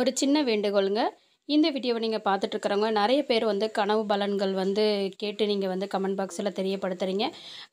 ஒரு சின்ன வேண்டுகோளுங்க. இந்த வீடியோவை நீங்கள் பார்த்துட்ருக்குறவங்க நிறைய பேர் வந்து கனவு பலன்கள் வந்து கேட்டு நீங்கள் வந்து கமெண்ட் பாக்ஸில் தெரியப்படுத்துகிறீங்க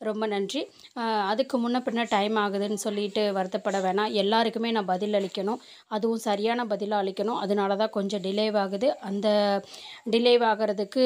ரொம்ப நன்றி. அதுக்கு முன்ன பின்ன டைம் ஆகுதுன்னு சொல்லிட்டு வருத்தப்பட வேணாம். எல்லாருக்குமே நான் பதில் அளிக்கணும். அதுவும் சரியான பதிலாக அளிக்கணும். அதனால தான் கொஞ்சம் டிலே ஆகுது அந்த டிலே ஆகிறதுக்கு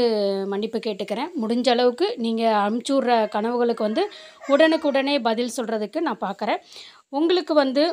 மன்னிப்பு கேட்டுக்கிறேன். முடிஞ்ச அளவுக்கு நீங்கள் அமுச்சுடுற கனவுகளுக்கு வந்து உடனுக்குடனே பதில் சொல்கிறதுக்கு நான் பார்க்குறேன் உங்களுக்கு வந்து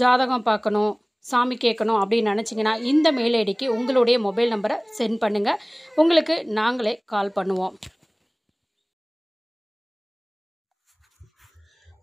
ஜாதகம் பார்க்கணும் சாமி கேட்கணும் அப்படின்னு நினச்சிங்கன்னா இந்த மெயில் ஐடிக்கு உங்களுடைய மொபைல் நம்பரை சென்ட் பண்ணுங்கள் உங்களுக்கு நாங்களே கால் பண்ணுவோம்.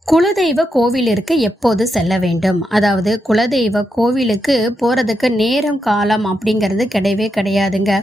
குலதெய்வ கோவிலிற்கு எப்போது செல்ல வேண்டும்? அதாவது குலதெய்வ கோவிலுக்கு போகிறதுக்கு நேரம் காலம் அப்படிங்கிறது கிடையவே கிடையாதுங்க.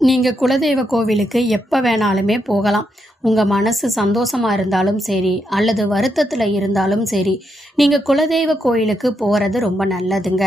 நீங்கள் குலதெய்வ கோவிலுக்கு எப்போ வேணாலுமே போகலாம். உங்கள் மனசு சந்தோஷமாக இருந்தாலும் சரி அல்லது வருத்தத்தில் இருந்தாலும் சரி நீங்கள் குலதெய்வ கோயிலுக்கு போகிறது ரொம்ப நல்லதுங்க.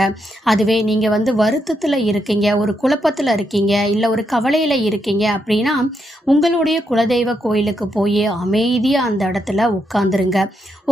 அதுவே நீங்கள் வந்து வருத்தத்தில் இருக்கீங்க ஒரு குழப்பத்தில் இருக்கீங்க இல்லை ஒரு கவலையில் இருக்கீங்க அப்படின்னா உங்களுடைய குலதெய்வ கோயிலுக்கு போய் அமைதியாக அந்த இடத்துல உட்காந்துருங்க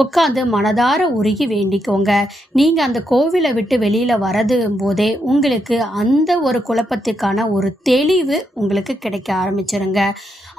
உட்காந்து மனதார உருகி வேண்டிக்கோங்க. நீங்கள் அந்த கோவிலை விட்டு வெளியில் வரது போதே உங்களுக்கு அந்த ஒரு குழப்பத்துக்கான ஒரு தெளிவு உங்களுக்கு கிடைக்க ஆரம்பிச்சிருங்க.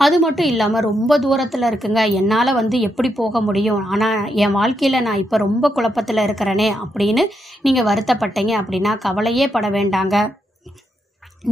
அது மட்டும் இல்லாமல் ரொம்ப தூரத்தில் இருக்குங்க. என்னால் வந்து எப்படி போக முடியும்? ஆனால் என் வாழ்க்கையில் நான் இப்போ ரொம்ப குழப்பத்தில் இருக்கிறேனே அப்படின்னு நீங்கள் வருத்தப்பட்டீங்க அப்படின்னா கவலையே பட வேண்டாங்க.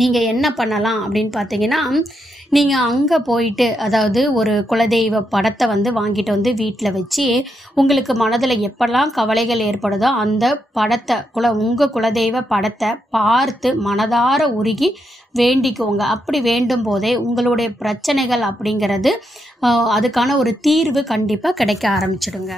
நீங்கள் என்ன பண்ணலாம் அப்படின்னு பார்த்தீங்கன்னா நீங்கள் அங்கே போயிட்டு அதாவது ஒரு குலதெய்வ படத்தை வந்து வாங்கிட்டு வந்து வீட்டில் வச்சு உங்களுக்கு மனதில் எப்பெல்லாம் கவலைகள் ஏற்படுதோ அந்த படத்தை குல உங்கள் குலதெய்வ படத்தை பார்த்து மனதார உருகி வேண்டிக்கோங்க. அப்படி வேண்டும் போதே உங்களுடைய பிரச்சனைகள் அப்படிங்கிறது அதுக்கான ஒரு தீர்வு கண்டிப்பாக கிடைக்க ஆரம்பிச்சிடுங்க.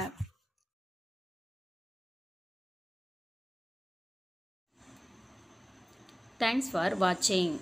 தேங்க்ஸ் ஃபார் வாட்சிங்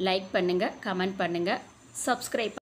லைக் பண்ணுங்கள் கமெண்ட் பண்ணுங்கள் சப்ஸ்கிரைப்